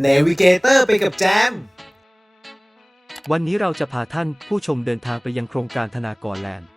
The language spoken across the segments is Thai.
เนวิเกเตอร์ไปกับแจม วันนี้เราจะพาท่านผู้ชมเดินทางไปยังโครงการธนากรแลนด์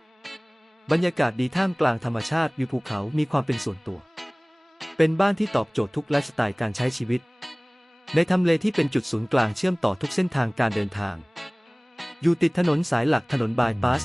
บรรยากาศดีท่ามกลางธรรมชาติวิวภูเขามีความเป็นส่วนตัว เป็นบ้านที่ตอบโจทย์ทุกไลฟ์สไตล์การใช้ชีวิต ในทำเลที่เป็นจุดศูนย์กลางเชื่อมต่อทุกเส้นทางการเดินทาง อยู่ติดถนนสายหลักถนนบายพาส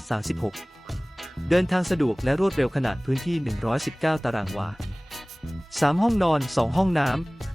36 เดินทางสะดวกและรวดเร็วขนาดพื้นที่ 119 ตารางวา 3 ห้องนอน 2 ห้องน้ำ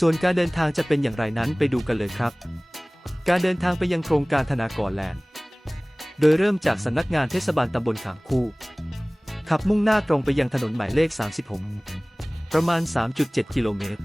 ส่วนการเดินทางจะเป็นอย่างไรนั้นไปดูกันเลยครับ การเดินทางไปยังโครงการธนากรแลนด์ โดยเริ่มจากสำนักงานเทศบาลตำบลขามคู่ ขับมุ่งหน้าตรงไปยังถนนหมายเลข 36 ประมาณ 3.7 กิโลเมตร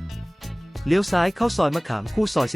เลี้ยวซ้ายเข้าซอยมะขามคู่ซอย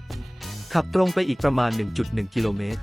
12 ขับตรงไปอีกประมาณ 1.1 กิโลเมตร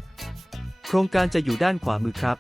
โครงการจะอยู่ด้านขวามือครับ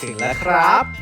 ถึงแล้วครับ